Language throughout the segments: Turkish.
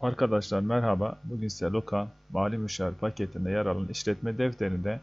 Arkadaşlar merhaba. Bugün size Loka mali müşavir paketinde yer alan işletme defterinde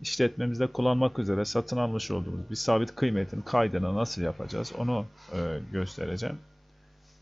işletmemizde kullanmak üzere satın almış olduğumuz bir sabit kıymetin kaydını nasıl yapacağız onu e, göstereceğim.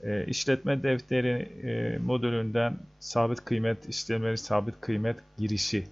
E, işletme defteri e, modülünden sabit kıymet işlemleri sabit kıymet girişi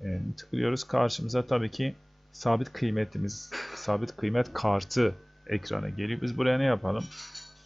e, tıklıyoruz. Karşımıza tabii ki sabit kıymetimiz, sabit kıymet kartı ekrana geliyor. Biz buraya ne yapalım?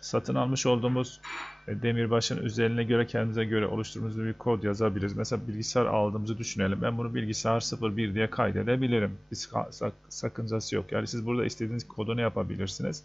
Satın almış olduğumuz e, demirbaşın özelliğine göre kendimize göre oluşturduğumuz bir kod yazabiliriz. Mesela bilgisayar aldığımızı düşünelim. Ben bunu bilgisayar 01 diye kaydedebilirim. Bir sak sakıncası yok. Yani siz burada istediğiniz kodunu yapabilirsiniz.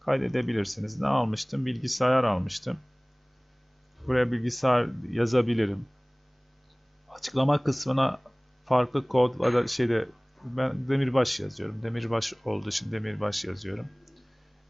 Kaydedebilirsiniz. Ne almıştım? Bilgisayar almıştım. Buraya bilgisayar yazabilirim. Açıklama kısmına farklı kod ya şeyde ben demirbaş yazıyorum. Demirbaş olduğu için demirbaş yazıyorum.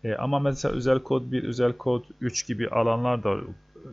E, ama mesela özel kod 1, özel kod 3 gibi alanlar da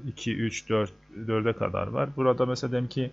2, 3, 4, 4'e kadar var. Burada mesela dedim ki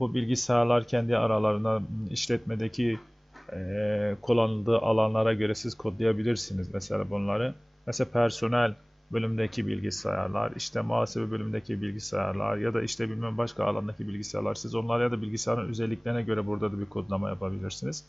bu bilgisayarlar kendi aralarında işletmedeki e, kullanıldığı alanlara göre siz kodlayabilirsiniz mesela bunları. Mesela personel bölümdeki bilgisayarlar, işte muhasebe bölümündeki bilgisayarlar ya da işte bilmem başka alandaki bilgisayarlar. Siz onlar ya da bilgisayarın özelliklerine göre burada da bir kodlama yapabilirsiniz.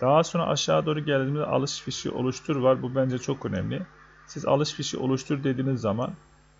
Daha sonra aşağı doğru geldiğimizde alış fişi oluştur var. Bu bence çok önemli. Siz alış fişi oluştur dediğiniz zaman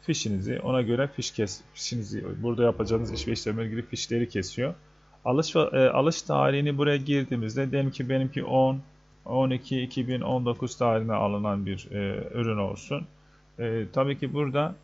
fişinizi ona göre fiş kes fişinizi burada yapacağınız iş ve işlemle ilgili fişleri kesiyor. Alış e, alış tarihini buraya girdiğimizde diyelim ki benimki 10 12 2019 tarihine alınan bir e, ürün olsun. E, tabii ki burada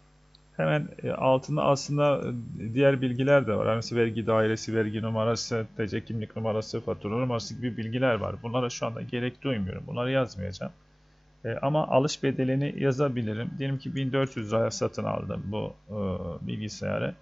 Hemen e, altında aslında e, diğer bilgiler de var. Yani vergi dairesi, vergi numarası, TC kimlik numarası, fatura numarası gibi bilgiler var. Bunlara şu anda gerek duymuyorum. Bunları yazmayacağım. E, ama alış bedelini yazabilirim. Diyelim ki 1400 liraya satın aldım bu bilgisayarı.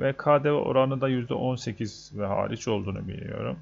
Ve KDV oranı da %18 ve hariç olduğunu biliyorum.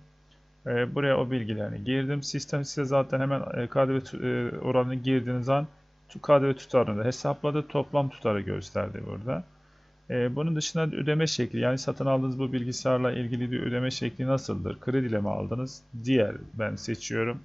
Buraya o bilgilerini girdim. Sistem size zaten hemen KDV oranını girdiğiniz an KDV tutarını da hesapladı. Toplam tutarı gösterdi burada. Ee, bunun dışında ödeme şekli yani satın aldığınız bu bilgisayarla ilgili bir ödeme şekli nasıldır? Krediyle mi aldınız? Diğer ben seçiyorum.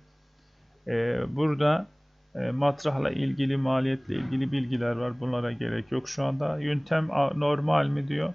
Ee, burada e, matrahla ilgili maliyetle ilgili bilgiler var. Bunlara gerek yok şu anda. Yöntem normal mi diyor.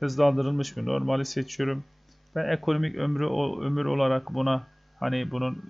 Hızlandırılmış mı? Normali seçiyorum. Ben ekonomik ömrü o ömür olarak buna hani bunun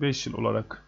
5 e, yıl olarak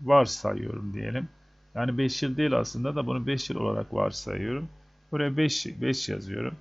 varsayıyorum diyelim. Yani 5 yıl değil aslında da bunu 5 yıl olarak varsayıyorum. Buraya 5, 5 yazıyorum.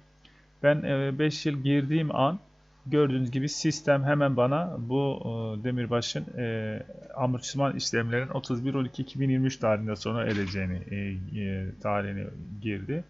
Ben 5 e, yıl girdiğim an gördüğünüz gibi sistem hemen bana bu e, Demirbaş'ın e, amortisman işlemlerin 31.12.2023 tarihinde sona ereceğini e, tarihini girdi.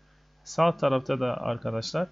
Sağ tarafta da arkadaşlar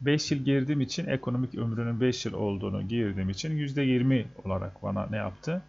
5 yıl girdiğim için ekonomik ömrünün 5 yıl olduğunu girdiğim için %20 olarak bana ne yaptı?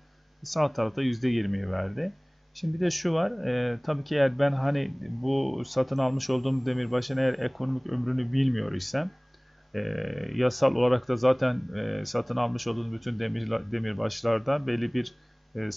Sağ tarafta %20'yi verdi. Şimdi bir de şu var. E, tabii ki eğer ben hani bu satın almış olduğum demirbaşın eğer ekonomik ömrünü bilmiyor isem e, yasal olarak da zaten e, satın almış olduğum bütün demir, demirbaşlarda belli bir e,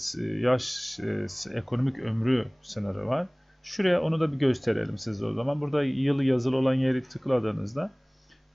yaş e, ekonomik ömrü sınırı var. Şuraya onu da bir gösterelim size o zaman. Burada yıl yazılı olan yeri tıkladığınızda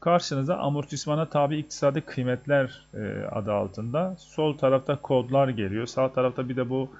karşınıza amortismana tabi iktisadi kıymetler e, adı altında sol tarafta kodlar geliyor. Sağ tarafta bir de bu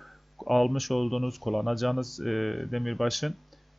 almış olduğunuz, kullanacağınız e, demirbaşın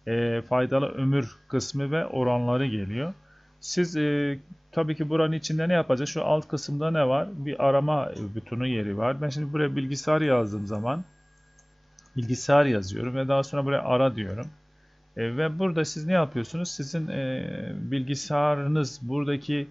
e, faydalı ömür kısmı ve oranları geliyor. Siz e, tabii ki buranın içinde ne yapacak? Şu alt kısımda ne var? Bir arama bütünü yeri var. Ben şimdi buraya bilgisayar yazdığım zaman bilgisayar yazıyorum ve daha sonra buraya ara diyorum. E, ve burada siz ne yapıyorsunuz? Sizin e, bilgisayarınız buradaki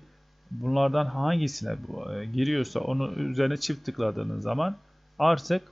bunlardan hangisine e, giriyorsa onu üzerine çift tıkladığınız zaman artık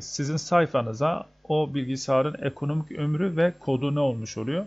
sizin sayfanıza o bilgisayarın ekonomik ömrü ve kodu ne olmuş oluyor?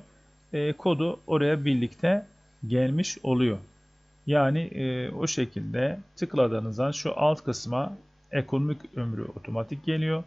E, kodu oraya birlikte gelmiş oluyor. Yani e, o şekilde tıkladığınızda şu alt kısma ekonomik ömrü otomatik geliyor.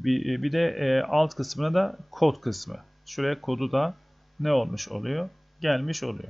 Bir, e, de e, alt kısmına da kod kısmı. Şuraya kodu da ne olmuş oluyor? Gelmiş oluyor.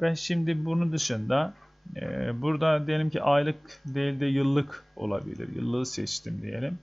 Ben şimdi bunun dışında ee, burada diyelim ki aylık değil de yıllık olabilir. Yıllığı seçtim diyelim.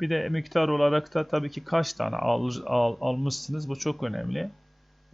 Bir de miktar olarak da tabii ki kaç tane al, al, almışsınız bu çok önemli.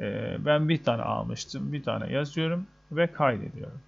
Ee, ben bir tane almıştım. Bir tane yazıyorum ve kaydediyorum.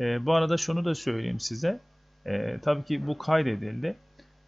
Ee, bu arada şunu da söyleyeyim size. Tabii ki bu kaydedildi.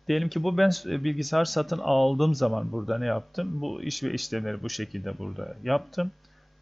Diyelim ki bu ben bilgisayar satın aldığım zaman burada ne yaptım? Bu iş ve işlemleri bu şekilde burada yaptım.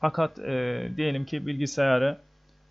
Fakat e, diyelim ki bilgisayarı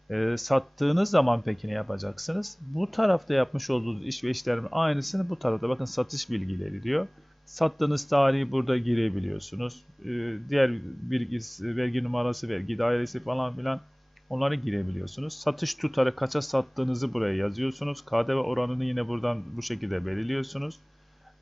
e, sattığınız zaman peki ne yapacaksınız? Bu tarafta yapmış olduğunuz iş ve işlerin aynısını bu tarafta bakın satış bilgileri diyor. Sattığınız tarihi burada girebiliyorsunuz. E, diğer bilgisi, vergi numarası, vergi dairesi falan filan onları girebiliyorsunuz. Satış tutarı kaça sattığınızı buraya yazıyorsunuz. KDV oranını yine buradan bu şekilde belirliyorsunuz.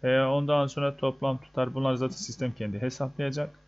E, ondan sonra toplam tutar bunlar zaten sistem kendi hesaplayacak.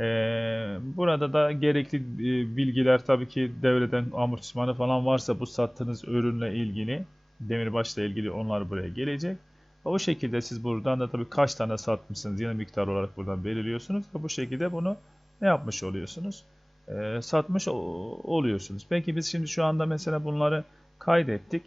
Ee, burada da gerekli e, bilgiler tabii ki devreden amortismanı falan varsa bu sattığınız ürünle ilgili demirbaşla ilgili onlar buraya gelecek. O şekilde siz buradan da tabii kaç tane satmışsınız yine miktar olarak buradan belirliyorsunuz bu şekilde bunu ne yapmış oluyorsunuz? Ee, satmış oluyorsunuz. Peki biz şimdi şu anda mesela bunları kaydettik.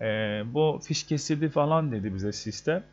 Ee, bu fiş kesildi falan dedi bize sistem.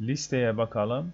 Listeye bakalım.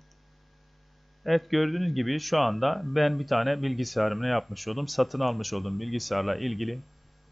Evet gördüğünüz gibi şu anda ben bir tane bilgisayarımı yapmış oldum? Satın almış oldum bilgisayarla ilgili.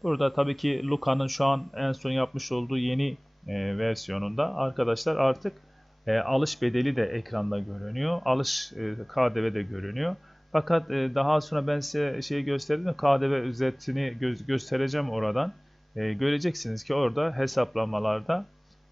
Burada tabii ki Luka'nın şu an en son yapmış olduğu yeni e, versiyonunda arkadaşlar artık e, alış bedeli de ekranda görünüyor. Alış e, KDV de görünüyor. Fakat e, daha sonra ben size şeyi gösterdim KDV ücretini gö göstereceğim oradan. E, göreceksiniz ki orada hesaplamalarda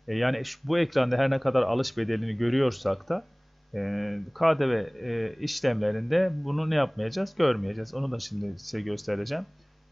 e, yani bu ekranda her ne kadar alış bedelini görüyorsak da KDV işlemlerinde bunu ne yapmayacağız? Görmeyeceğiz. Onu da şimdi size göstereceğim.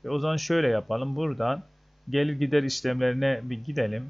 E, o zaman şöyle yapalım. Buradan gelir gider işlemlerine bir gidelim.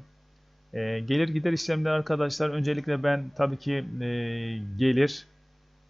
E, gelir gider işlemleri arkadaşlar öncelikle ben tabii ki e, gelir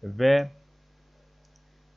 ve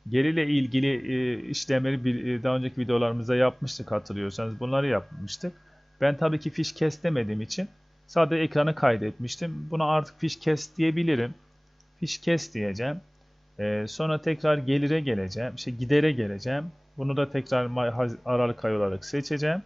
gelirle ilgili e, işlemleri bir, e, daha önceki videolarımızda yapmıştık hatırlıyorsanız. Bunları yapmıştık. Ben tabii ki fiş kes demediğim için sadece ekranı kaydetmiştim. Buna artık fiş kes diyebilirim fiş kes diyeceğim. Ee, sonra tekrar gelire geleceğim. İşte gidere geleceğim. Bunu da tekrar Aralık ayı olarak seçeceğim.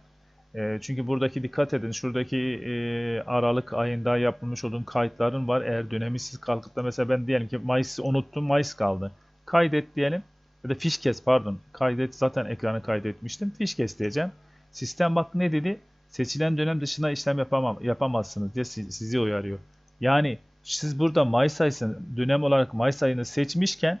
E, çünkü buradaki dikkat edin. Şuradaki e, Aralık ayında yapılmış olduğum kayıtların var. Eğer dönemi siz kalkıp da mesela ben diyelim ki Mayıs'ı unuttum. Mayıs kaldı. Kaydet diyelim. Ya da fiş kes pardon. Kaydet zaten ekranı kaydetmiştim. Fiş kes diyeceğim. Sistem bak ne dedi? Seçilen dönem dışında işlem yapamam, yapamazsınız diye sizi uyarıyor. Yani siz burada Mayıs ayını dönem olarak Mayıs ayını seçmişken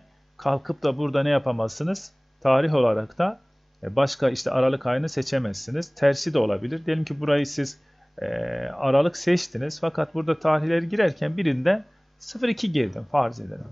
kalkıp da burada ne yapamazsınız? Tarih olarak da e, başka işte Aralık ayını seçemezsiniz. Tersi de olabilir. Diyelim ki burayı siz e, Aralık seçtiniz fakat burada tarihleri girerken birinde 02 girdim farz edelim.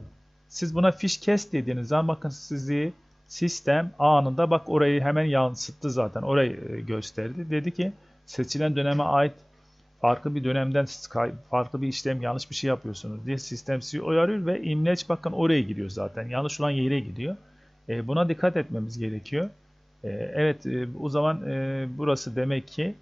Siz buna fiş kes dediğiniz zaman bakın sizi sistem anında bak orayı hemen yansıttı zaten. Orayı e, gösterdi. Dedi ki seçilen döneme ait farklı bir dönemden farklı bir işlem yanlış bir şey yapıyorsunuz diye sistem sizi uyarıyor ve imleç bakın oraya gidiyor zaten. Yanlış olan yere gidiyor. E, buna dikkat etmemiz gerekiyor. E, evet e, o zaman e, burası demek ki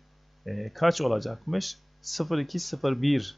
e, kaç olacakmış? 0201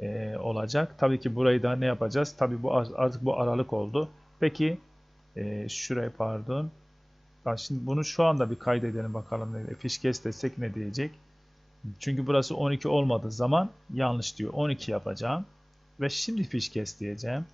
e, olacak. Tabii ki burayı da ne yapacağız? Tabii bu artık bu aralık oldu. Peki e, şuraya pardon. Şimdi bunu şu anda bir kaydedelim bakalım. Fiş kes desek ne diyecek? Çünkü burası 12 olmadığı zaman yanlış diyor. 12 yapacağım. Ve şimdi fiş kes diyeceğim.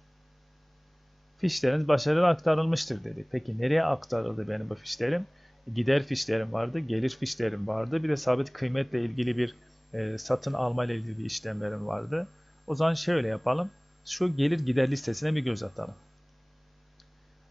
Fişleriniz başarılı aktarılmıştır dedi. Peki nereye aktarıldı benim bu fişlerim? Gider fişlerim vardı, gelir fişlerim vardı. Bir de sabit kıymetle ilgili bir e, satın alma ile ilgili bir işlemlerim vardı. O zaman şöyle yapalım. Şu gelir gider listesine bir göz atalım.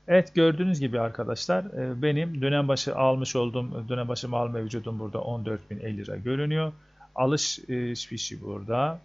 Evet gördüğünüz gibi arkadaşlar e, benim dönem başı almış olduğum dönem başı mal mevcudum burada 14.050 lira görünüyor. Alış e, fişi burada.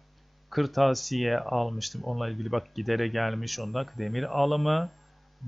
Kırtasiye almıştım. Onunla ilgili bak gidere gelmiş onda. Demir alımı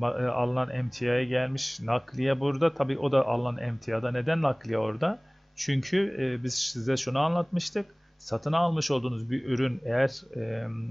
e, alınan emtiaya gelmiş. Nakliye burada. Tabi o da alınan emtiyada. Neden nakliye orada? Çünkü biz size şunu anlatmıştık. Satın almış olduğunuz bir ürün eğer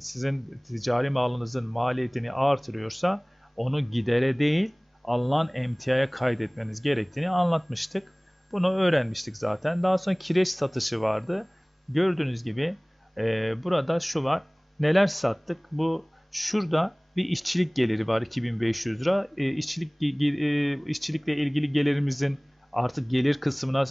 sizin ticari malınızın maliyetini artırıyorsa onu gidere değil alınan emtiaya kaydetmeniz gerektiğini anlatmıştık. Bunu öğrenmiştik zaten. Daha sonra kireç satışı vardı. Gördüğünüz gibi e, burada şu var. Neler sattık? Bu şurada bir işçilik geliri var 2500 lira. E, işçilik e, işçilikle ilgili gelirimizin artık gelir kısmına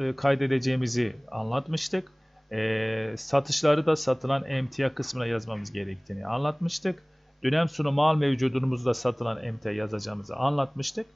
e, kaydedeceğimizi anlatmıştık. E, satışları da satılan emtia kısmına yazmamız gerektiğini anlatmıştık dönem sonu mal mevcudumuzda satılan emtia yazacağımızı anlatmıştık.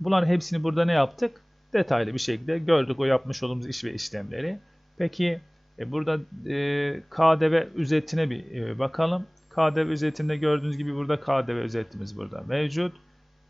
Bunların hepsini burada ne yaptık? Detaylı bir şekilde gördük o yapmış olduğumuz iş ve işlemleri. Peki e, burada e, KDV ücretine bir e, bakalım. KDV özetinde gördüğünüz gibi burada KDV özetimiz burada mevcut.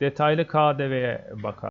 Detaylı KDV'ye bakar.